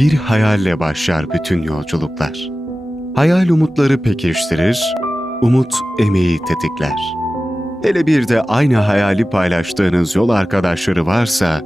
Bir hayalle başlar bütün yolculuklar. Hayal umutları pekiştirir, umut emeği tetikler. Hele bir de aynı hayali paylaştığınız yol arkadaşları varsa,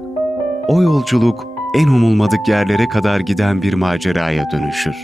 o yolculuk en umulmadık yerlere kadar giden bir maceraya dönüşür.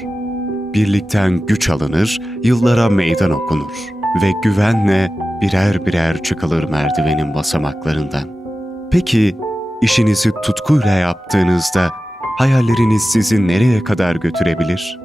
Birlikten güç alınır, yıllara meydan okunur ve güvenle birer birer çıkılır merdivenin basamaklarından. Peki işinizi tutkuyla yaptığınızda hayalleriniz sizi nereye kadar götürebilir?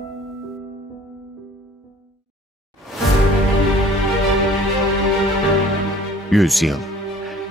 Yüzyıl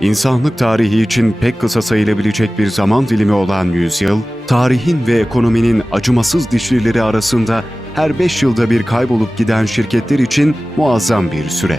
İnsanlık tarihi için pek kısa sayılabilecek bir zaman dilimi olan yüzyıl, tarihin ve ekonominin acımasız dişlileri arasında her beş yılda bir kaybolup giden şirketler için muazzam bir süre.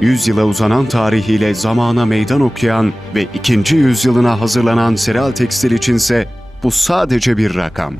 Yüzyıla uzanan tarihiyle zamana meydan okuyan ve ikinci yüzyılına hazırlanan Seral Tekstil içinse bu sadece bir rakam.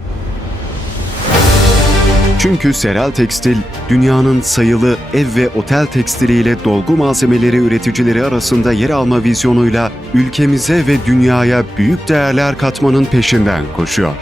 Çünkü Seral Tekstil, dünyanın sayılı ev ve otel tekstiliyle dolgu malzemeleri üreticileri arasında yer alma vizyonuyla ülkemize ve dünyaya büyük değerler katmanın peşinden koşuyor.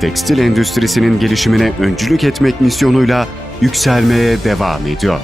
Tekstil endüstrisinin gelişimine öncülük etmek misyonuyla yükselmeye devam ediyor.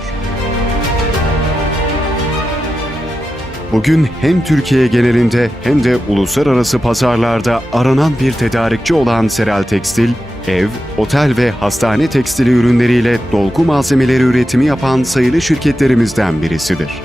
Bugün hem Türkiye genelinde hem de uluslararası pazarlarda aranan bir tedarikçi olan Seral Tekstil, ev, otel ve hastane tekstili ürünleriyle dolgu malzemeleri üretimi yapan sayılı şirketlerimizden birisidir.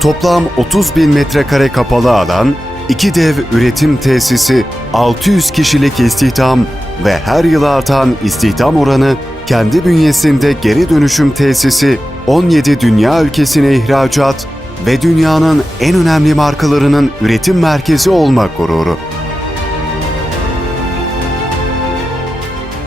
Toplam 30 bin metrekare kapalı alan, iki dev üretim tesisi, 600 kişilik istihdam ve her yıl artan istihdam oranı, kendi bünyesinde geri dönüşüm tesisi, 17 dünya ülkesine ihracat ve dünyanın en önemli markalarının üretim merkezi olmak gururu.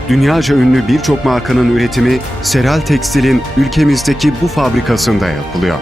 Dünyaca ünlü birçok markanın üretimi Seral Tekstil'in ülkemizdeki bu fabrikasında yapılıyor.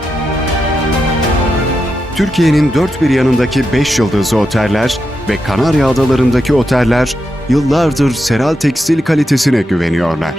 Türkiye'nin dört bir yanındaki 5 yıldızlı oteller ve Kanarya Adaları'ndaki oteller yıllardır Seral Tekstil kalitesine güveniyorlar.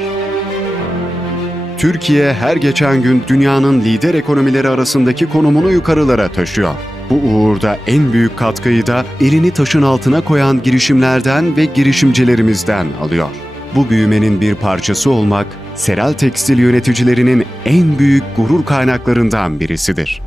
Türkiye her geçen gün dünyanın lider ekonomileri arasındaki konumunu yukarılara taşıyor. Bu uğurda en büyük katkıyı da elini taşın altına koyan girişimlerden ve girişimcilerimizden alıyor. Bu büyümenin bir parçası olmak, Seral Tekstil yöneticilerinin en büyük gurur kaynaklarından birisidir.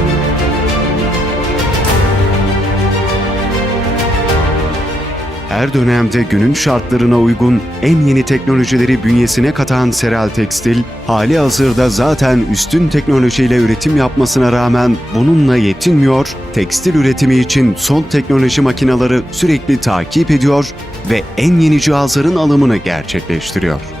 Her dönemde günün şartlarına uygun en yeni teknolojileri bünyesine katan Seral Tekstil, hali hazırda zaten üstün teknolojiyle üretim yapmasına rağmen bununla yetinmiyor, tekstil üretimi için son teknoloji makinaları sürekli takip ediyor ve en yeni cihazların alımını gerçekleştiriyor.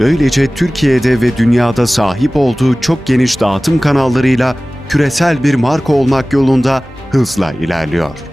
Böylece Türkiye'de ve dünyada sahip olduğu çok geniş dağıtım kanallarıyla küresel bir marka olmak yolunda hızla ilerliyor.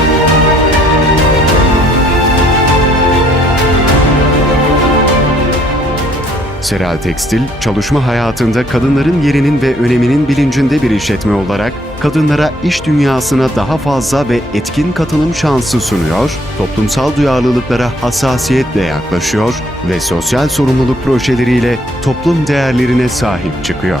Seral Tekstil, çalışma hayatında kadınların yerinin ve öneminin bilincinde bir işletme olarak kadınlara iş dünyasına daha fazla ve etkin katılım şansı sunuyor, toplumsal duyarlılıklara hassasiyetle yaklaşıyor ve sosyal sorumluluk projeleriyle toplum değerlerine sahip çıkıyor.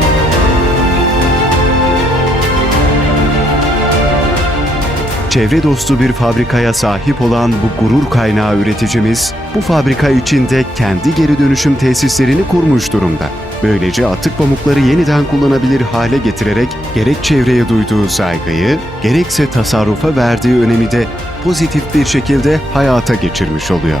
Çevre dostu bir fabrikaya sahip olan bu gurur kaynağı üreticimiz, bu fabrika içinde kendi geri dönüşüm tesislerini kurmuş durumda. Böylece atık pamukları yeniden kullanabilir hale getirerek gerek çevreye duyduğu saygıyı, gerekse tasarrufa verdiği önemi de pozitif bir şekilde hayata geçirmiş oluyor.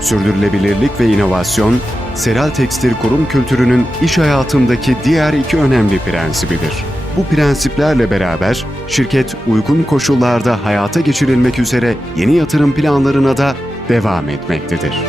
Sürdürülebilirlik ve inovasyon, Seral Tekstil kurum kültürünün iş hayatındaki diğer iki önemli prensibidir. Bu prensiplerle beraber şirket uygun koşullarda hayata geçirilmek üzere yeni yatırım planlarına da devam etmektedir.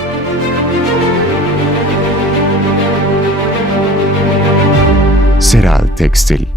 Seral Tekstil